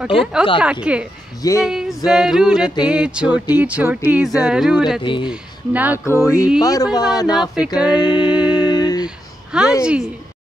ओ काके ये जरूरतें छोटी छोटी जरूरतें। ना कोई परवाह ना फिकर। हाँ जी।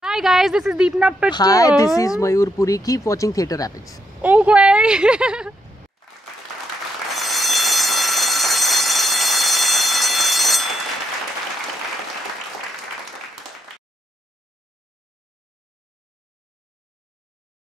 Hi guys this is Deepna Patel hi this is Mayurpuri keep watching theatre rapids Okay.